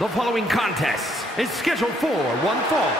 The following contest is scheduled for one fall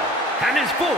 and is for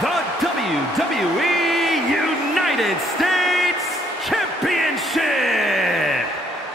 the WWE United States Championship.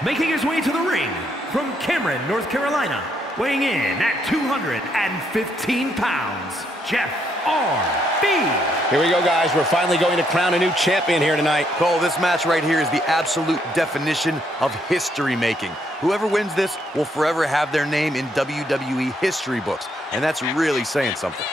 Making his way to the ring from Cameron, North Carolina, weighing in at 215 pounds, Jeff Hardy Here we go, guys. We're finally going to crown a new champion here tonight. Cole, this match right here is the absolute definition of history making. Whoever wins this will forever have their name in WWE history books, and that's really saying something.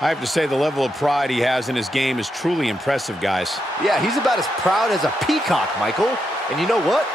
I have to say the level of pride he has in his game is truly impressive, guys. Yeah, he's about as proud as a peacock, Michael. And you know what?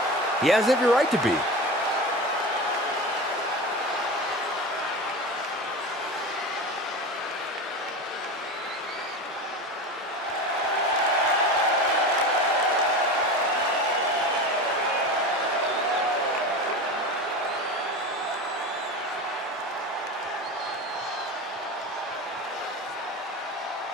He has every right to be.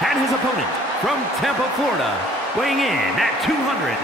And his opponent from Tampa, Florida, weighing in at 215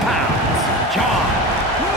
pounds, John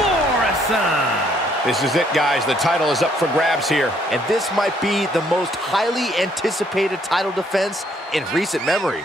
Morrison. This is it, guys. The title is up for grabs here. And this might be the most highly anticipated title defense in recent memory.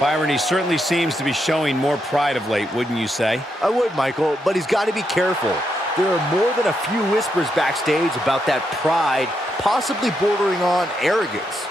Byron, he certainly seems to be showing more pride of late, wouldn't you say? I would, Michael, but he's got to be careful. There are more than a few whispers backstage about that pride, possibly bordering on arrogance.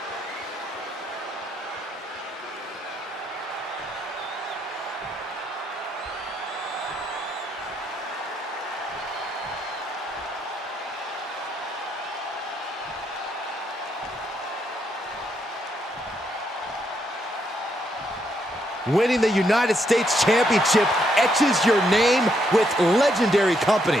Winning the United States Championship etches your name with legendary company.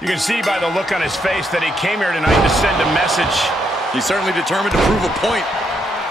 You can see by the look on his face that he came here tonight to send a message. He's certainly determined to prove a point,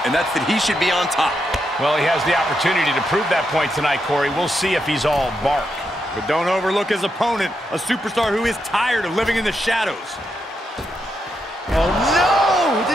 and that's that he should be on top. Well, he has the opportunity to prove that point tonight, Corey. We'll see if he's all bark. But don't overlook his opponent, a superstar who is tired of living in the shadows.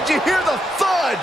No! Did you hear the thud?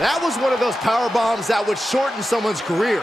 That was one of those power bombs that would shorten someone's career.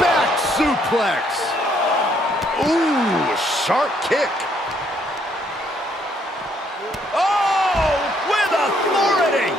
Back suplex. Ooh, sharp kick. Oh, with authority.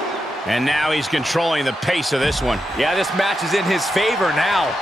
And now he's controlling the pace of this one. Yeah, this match is in his favor now.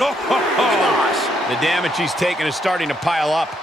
Oh, gosh. The damage he's taken is starting to pile up.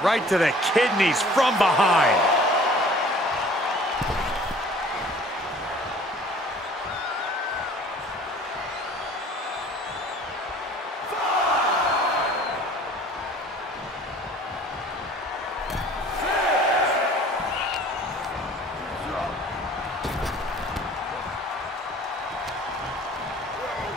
Right to the kidneys from behind.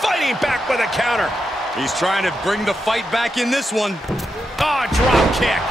Fighting back with a counter. He's trying to bring the fight back in this one. Oh, drop kick.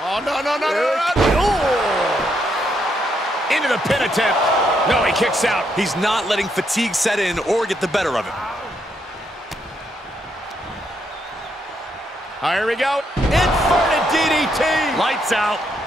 Oh, no, no, no, no, no. Into the pin attempt. No, he kicks out. He's not letting fatigue set in or get the better of him. Here we go. Inverted DDT. Lights out.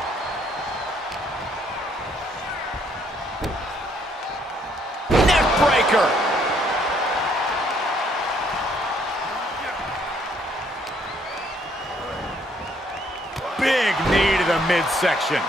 Midsection.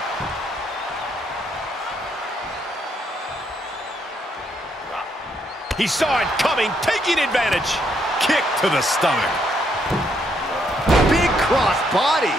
He saw it coming, taking advantage. Kick to the stomach. Big cross body.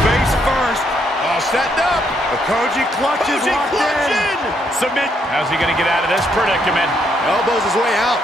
Face first. All set up. The Koji clutch is Koji locked clutch in. in. Submit. How's he going to get out of this predicament? Elbows his way out.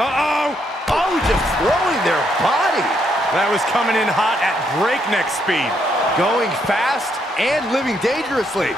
Uh-oh. Oh, just throwing their body. That was coming in hot at breakneck speed. Going fast and living dangerously.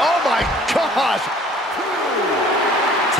Oh my gosh!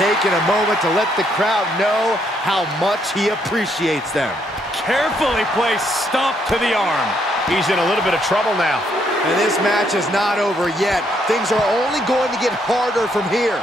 Taking a moment to let the crowd know how much he appreciates them. Carefully placed stomp to the arm. He's in a little bit of trouble now. And this match is not over yet. Things are only going to get harder from here.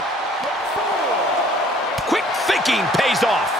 Quick thinking pays off.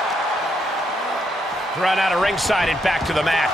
Run out of ringside and back to the mat.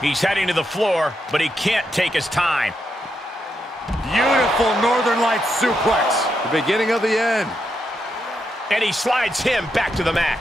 He's heading to the floor, but he can't take his time. Beautiful Northern Lights suplex. The beginning of the end. And he slides him back to the mat.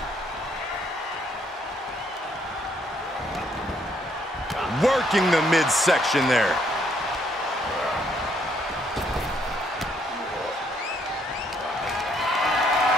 Working the midsection there.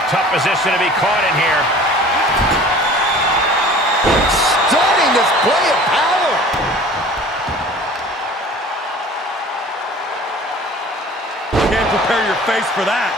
Tough position to be caught in here. Stunning display of power. Can't prepare your face for that.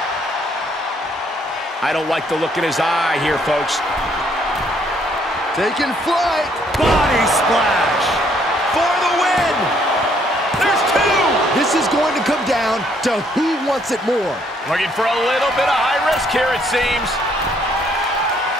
I don't like the look in his eye here, folks. Taking flight. Body splash for the win. There's two. This is going to come down to who wants it more. Looking for a little bit of high risk here, it seems.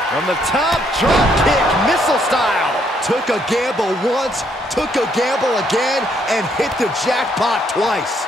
From the top, drop kick, missile style. Took a gamble once, took a gamble again, and hit the jackpot twice.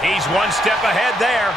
He's one step ahead there.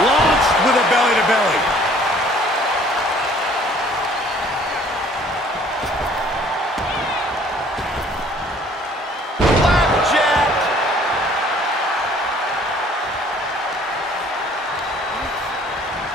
Launched with a belly-to-belly. Flapjack.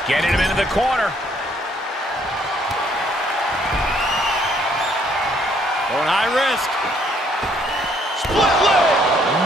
Getting him into the corner. Going high risk. Split leg.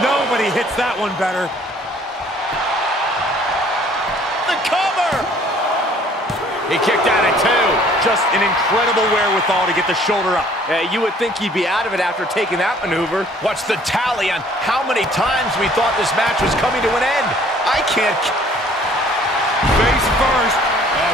Nobody hits that one better. The cover. He kicked out at two. Just an incredible wherewithal to get the shoulder up. you would think he'd be out of it after taking that maneuver. What's the tally on how many times we thought this match was coming to an end? I can't...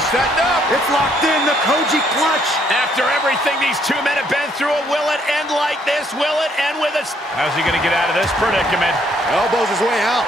Face first. All set up. It's locked in, the Koji clutch. After everything these two men have been through, will it end like this? Will it end with us? How's he going to get out of this predicament? Elbows his way out.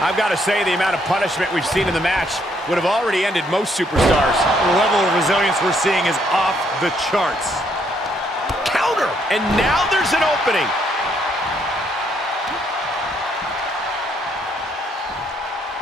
I've got to say, the amount of punishment we've seen in the match would have already ended most superstars. The level of resilience we're seeing is off the charts. Counter! And now there's an opening.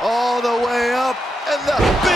All the way up, and the Big-time powerbomb.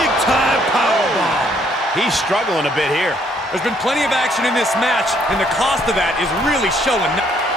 He's struggling a bit here. There's been plenty of action in this match, and the cost of that is really showing.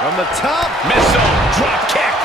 from the top. Missile, drop kick.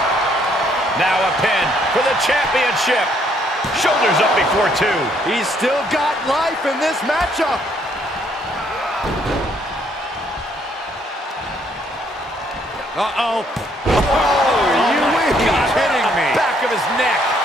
Now a pin for the championship. Shoulders up before two. He's still got life in this matchup. Uh-oh. Oh, oh, you win. God, kidding me? Back of his neck.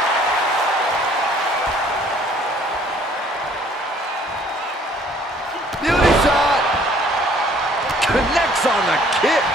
On the kick.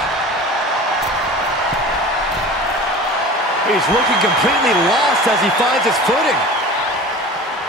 He's looking completely lost as he finds his footing.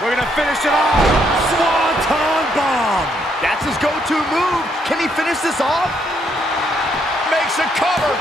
We're going to finish it off. Swanton bomb. That's his go-to move. Can he finish this off? Makes a cover.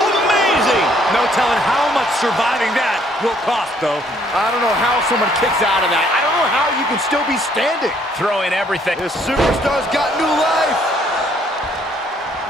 Amazing. No telling how much surviving that will cost, though. I don't know how someone kicks out of that. I don't know how you can still be standing. Throwing everything. This superstar's got new life.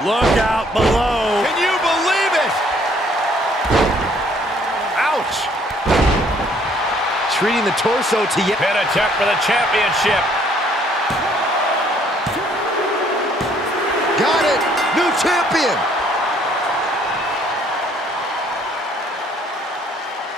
Look out below. Can you believe it? Ouch. Treating the torso to yet. Pin attempt for the championship. Got it. New champion.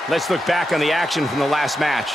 Let's look back on the action from the last match.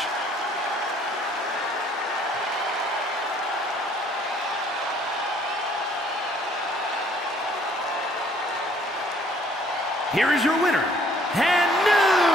Here is your winner, and new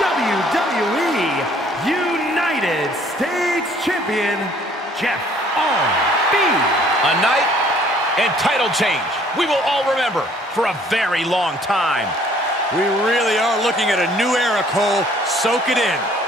WWE United States Champion, Jeff Hardy A night and title change we will all remember for a very long time. We really are looking at a new era, Cole. Soak it in.